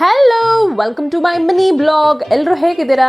Hello welcome to my mini blog ಎಲ್ಲರೂ ಹೇಗಿದ್ದೀರಾ?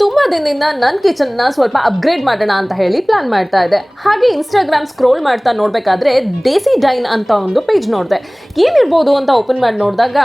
ತುಂಬ ದಿನದಿಂದ ನನ್ನ ಕಿಚನ್ನ ಸ್ವಲ್ಪ ಅಪ್ಗ್ರೇಡ್ ಮಾಡೋಣ ಅಂತ ಹೇಳಿ ಪ್ಲಾನ್ ಮಾಡ್ತಾ ಇದ್ದೆ ಹಾಗೆ ಇನ್ಸ್ಟಾಗ್ರಾಮ್ ಸ್ಕ್ರೋಲ್ ಮಾಡ್ತಾ ನೋಡಬೇಕಾದ್ರೆ ದೇಸಿ ಡೈನ್ ಅಂತ ಒಂದು ಪೇಜ್ ನೋಡಿದೆ. ಏನಿರ್ಬೋದು ಅಂತ ಓಪನ್ ಮಾಡಿ ನೋಡಿದಾಗ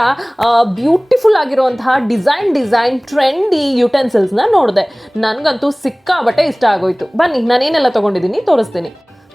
ಬ್ಯೂಟಿಫುಲ್ ಆಗಿರುವಂತಹ ಡಿಸೈನ್ ಡಿಸೈನ್ ಟ್ರೆಂಡಿ ಯುಟೆನ್ಸಿಲ್ಸ್ನ ನೋಡಿದೆ. ನನಗಂತೂ ಸಿಕ್ಕಾಬಟ್ಟೆ ಇಷ್ಟ ಆಗೋಯ್ತು. ಬನ್ನಿ, ನಾನೇನೆಲ್ಲ ತೊಗೊಂಡಿದ್ದೀನಿ ತೋರಿಸ್ತೀನಿ.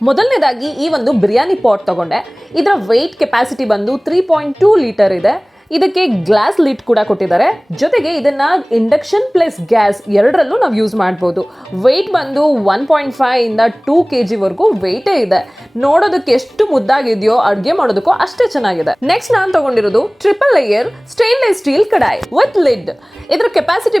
ಮೊದಲನೇದಾಗಿ ಈ ಒಂದು ಬಿರಿಯಾನಿ ಪಾಟ್ ತಗೊಂಡೆ. ಇದರ ವೆಯ್ಟ್ ಕೆಪಾಸಿಟಿ ಬಂದು ತ್ರೀ ಪಾಯಿಂಟ್ ಟೂ ಲೀಟರ್ ಇದೆ. ಇದಕ್ಕೆ ಗ್ಲಾಸ್ ಲಿಟ್ ಕೂಡ ಕೊಟ್ಟಿದ್ದಾರೆ. ಜೊತೆಗೆ ಇದನ್ನ ಇಂಡಕ್ಷನ್ ಪ್ಲಸ್ ಗ್ಯಾಸ್ ಎರಡರಲ್ಲೂ ನಾವು ಯೂಸ್ ಮಾಡ್ಬೋದು. ವೆಯ್ಟ್ ಬಂದು ಒನ್ ಪಾಯಿಂಟ್ ಫೈವ್ ಇಂದ ಟೂ ಕೆ ಜಿವರೆಗೂ ವೆಯ್ಟೇ ಇದೆ. ನೋಡೋದಕ್ಕೆ ಎಷ್ಟು ಮುದ್ದಾಗಿದೆಯೋ ಅಡುಗೆ ಮಾಡೋದಕ್ಕೂ ಅಷ್ಟೇ ಚೆನ್ನಾಗಿದೆ. ನೆಕ್ಸ್ಟ್ ನಾನು ತಗೊಂಡಿರೋದು triple layer stainless steel kadai with lid ಇದರ ಕೆಪಾಸಿಟಿ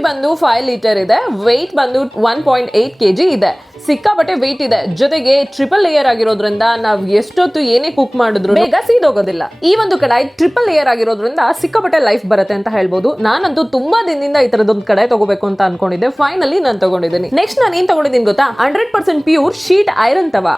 ಬಂದು ಫೈವ್ ಲೀಟರ್ ಇದೆ. ವೆಯ್ಟ್ ಬಂದು one point eight K G ಇದೆ. ಸಿಕ್ಕಾಪಟ್ಟೆ ವೆಯ್ಟ್ ಇದೆ. ಜೊತೆಗೆ ಟ್ರಿಪಲ್ ಲೇಯರ್ ಆಗಿರೋದ್ರಿಂದ ನಾವು ಎಷ್ಟೊತ್ತು ಏನೇ ಕುಕ್ ಮಾಡಿದ್ರು ಬೇಗ ಸೀದೋಗೋದಿಲ್ಲ ಈ ಒಂದು ಕಡಾಯಿ ಟ್ರಿಪಲ್ ಲೇಯರ್ ಆಗಿರೋದ್ರಿಂದ ಸಿಕ್ಕಾಪಟ್ಟೆ ಲೈಫ್ ಬರುತ್ತೆ ಅಂತ ಹೇಳ್ಬೋದು. ನಾನಂತೂ ತುಂಬಾ ದಿನದಿಂದ ಈ ತರದೊಂದು ಕಡಾಯಿ ತಗೋಬೇಕು ಅಂತ ಅನ್ಕೊಂಡಿದ್ದೆ. ಫೈನಲಿ ನಾನು ತಗೊಂಡಿದ್ದೀನಿ. ನೆಕ್ಸ್ಟ್ ನಾನು ಏನ್ ತಗೊಂಡಿದ್ದೀನಿ ಗೊತ್ತಾ? Hundred percent pure sheet iron tawa.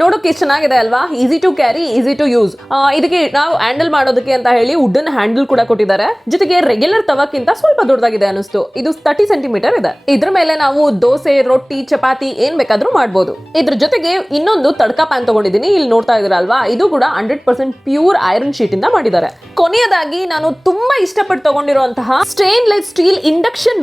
ನೋಡೋಕೆ ಚೆನ್ನಾಗಿದೆ ಅಲ್ವಾ? Easy to carry easy to use ಇದಕ್ಕೆ ನಾವು ಹ್ಯಾಂಡಲ್ ಮಾಡೋದಕ್ಕೆ ಅಂತ ಹೇಳಿ ವುಡನ್ ಹ್ಯಾಂಡಲ್ ಕೂಡ ಕೊಟ್ಟಿದ್ದಾರೆ. ಜೊತೆಗೆ ರೆಗ್ಯುಲರ್ ತವಕ್ಕಿಂತ ಸ್ವಲ್ಪ ದೊಡ್ಡದಾಗಿದೆ ಅನಿಸ್ತು ಇದು ತರ್ಟಿ ಸೆಂಟಿಮೀಟರ್ ಇದೆ. ಇದ್ರ ಮೇಲೆ ನಾವು ದೋಸೆ, ರೊಟ್ಟಿ, ಚಪಾತಿ, ಏನ್ ಬೇಕಾದ್ರೂ ಮಾಡ್ಬೋದು. ಇದ್ರ ಜೊತೆಗೆ ಇನ್ನೊಂದು ತಡ್ಕ ಪ್ಯಾನ್ ತಗೊಂಡಿದ್ದೀನಿ, ಇಲ್ಲಿ ನೋಡ್ತಾ ಇದ್ರಲ್ವಾ ಇದು ಕೂಡ hundred percent pure iron sheet ಇಂದ ಮಾಡಿದ್ದಾರೆ. ಕೊನೆಯದಾಗಿ ನಾನು ತುಂಬಾ ಇಷ್ಟಪಟ್ಟು ತಗೊಂಡಿರುವಂತಹ stainless steel induction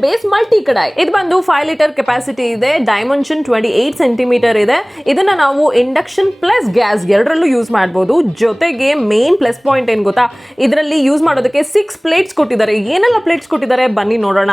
base multi kadai. ಇದು ಬಂದು ಫೈವ್ ಲೀಟರ್ ಕೆಪಾಸಿಟಿ ಇದೆ ಡೈಮೆನ್ಷನ್ ಟ್ವೆಂಟಿ ಏಟ್ ಸೆಂಟಿಮೀಟರ್ ಇದೆ. ಇದನ್ನ ನಾವು ಇಂಡಕ್ಷನ್ ಪ್ಲಸ್ ಗ್ಯಾಸ್ ಎರಡರಲ್ಲೂ ಯೂಸ್ ಮಾಡಬಹುದು ಜೊತೆಗೆ ಮೇನ್ ಪ್ಲಸ್ ಪಾಯಿಂಟ್ ಏನ್ ಗೊತ್ತಾ? ಇದರಲ್ಲಿ ಯೂಸ್ ಮಾಡೋದಕ್ಕೆ ಸಿಕ್ಸ್ ಪ್ಲೇಟ್ಸ್ ಕೊಟ್ಟಿದ್ದಾರೆ. ಏನೆಲ್ಲ ಪ್ಲೇಟ್ಸ್ ಕೊಟ್ಟಿದ್ದಾರೆ? ಬನ್ನಿ ನೋಡೋಣ.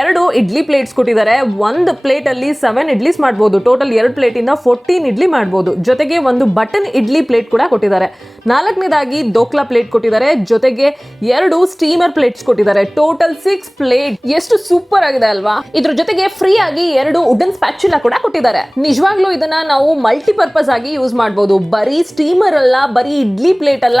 ಎರಡು ಇಡ್ಲಿ ಪ್ಲೇಟ್ಸ್ ಕೊಟ್ಟಿದ್ದಾರೆ. ಒಂದು ಪ್ಲೇಟ್ ಅಲ್ಲಿ ಸೆವೆನ್ ಇಡ್ಲಿಸ್ ಮಾಡಬಹುದು ಟೋಟಲ್ ಎರಡು ಪ್ಲೇಟ್ ಇಂದ ಫೋರ್ಟೀನ್ ಇಡ್ಲಿ ಮಾಡಬಹುದು ಜೊತೆಗೆ ಒಂದು ಬಟನ್ ಇಡ್ಲಿ ಪ್ಲೇಟ್ ಕೂಡ ಕೊಟ್ಟಿದ್ದಾರೆ. ನಾಲ್ಕನೇದಾಗಿ ದೋಕ್ಲಾ ಪ್ಲೇಟ್ ಕೊಟ್ಟಿದ್ದಾರೆ. ಜೊತೆಗೆ ಎರಡು ಸ್ಟೀಮರ್ ಪ್ಲೇಟ್ಸ್ ಕೊಟ್ಟಿದ್ದಾರೆ. ಟೋಟಲ್ ಸಿಕ್ಸ್ ಪ್ಲೇಟ್ ಎಷ್ಟು ಸೂಪರ್ ಆಗಿದೆ ಅಲ್ವಾ? ಇದ್ರ ಜೊತೆಗೆ ಫ್ರೀ ಆಗಿ ಎರಡು ವುಡನ್ ಸ್ಪ್ಯಾಚುಲಾ ಕೂಡ ಕೊಟ್ಟಿದ್ದಾರೆ. ನಿಜವಾಗ್ಲೂ ಇದನ್ನ ನಾವು ಮಲ್ಟಿಪರ್ಪಸ್ ಆಗಿ ಯೂಸ್ ಮಾಡಬಹುದು ಬರೀ ಸ್ಟೀಮರ್ ಅಲ್ಲ, ಬರೀ ಇಡ್ಲಿ ಪ್ಲೇಟ್ ಅಲ್ಲ,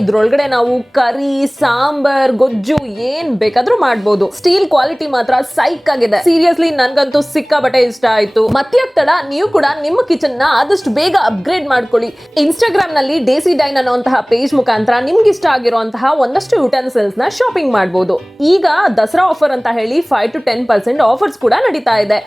ಇದ್ರೊಳಗಡೆ ನಾವು ಕರಿ, ಸಾಂಬಾರ್, ಗೊಜ್ಜು ಏನ್ ಬೇಕಾದ್ರೂ ಮಾಡಬಹುದು ಸ್ಟೀಲ್ ಕ್ವಾಲಿಟಿ ಮಾತ್ರ ಸೈಕ್ ಆಗಿದೆ. ಸೀರಿಯಸ್ಲಿ ನನ್ಗಂತೂ ಸಿಕ್ಕಾಬಟ್ಟೆ ಇಷ್ಟ ಆಯ್ತು. ಮತ್ತೆ ತಡ ನೀವು ಕೂಡ ನಿಮ್ಮ ಕಿಚನ್ನ ಆದಷ್ಟು ಬೇಗ ಅಪ್ಗ್ರೇಡ್ ಮಾಡ್ಕೊಳ್ಳಿ. ಇನ್ಸ್ಟಾಗ್ರಾಮ್ನಲ್ಲಿ ಡೇಸಿ ಡೈನ್ ಅನ್ನುವಂತಹ ಪೇಜ್ ಮುಖಾಂತರ ನಿಮ್ಗೆ ಇಷ್ಟ ಆಗಿರುವಂತಹ ಒಂದಷ್ಟು ಯುಟೆನ್ಸಿಲ್ಸ್ನ ಶಾಪಿಂಗ್ ಮಾಡಬಹುದು ಈಗ ದಸರಾ ಆಫರ್ ಅಂತ ಹೇಳಿ five to ten percent offers ಕೂಡ ನಡೀತಾ ಇದೆ.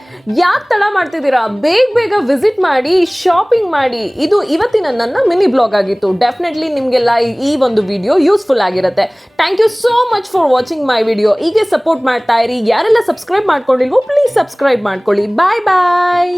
ಯಾಕೆ ತಡ ಮಾಡ್ತಿದ್ದೀರಾ? ಬೇಗ ಬೇಗ ವಿಸಿಟ್ ಮಾಡಿ ಶಾಪಿಂಗ್ ಮಾಡಿ. ಇದು ಇವತ್ತಿನ ನನ್ನ ಮಿನಿ ಬ್ಲಾಗ್ ಆಗಿತ್ತು. ಡೆಫಿನೆಟ್ಲಿ ನಿಮಗೆಲ್ಲ ಈ ಒಂದು ವಿಡಿಯೋ ಯೂಸ್ಫುಲ್ ಆಗಿರುತ್ತೆ. Thank you so much for watching my video ಹೀಗೆ ಸಪೋರ್ಟ್ ಮಾಡ್ತಾ ಇರಿ. ಯಾರೆಲ್ಲ ಸಬ್ಸ್ಕ್ರೈಬ್ ಮಾಡ್ಕೊಂಡಿಲ್ವೋ ಪ್ಲೀಸ್ ಸಬ್ಸ್ಕ್ರೈಬ್ ಮಾಡ್ಕೊಳ್ಳಿ. ಬಾಯ್ ಬಾಯ್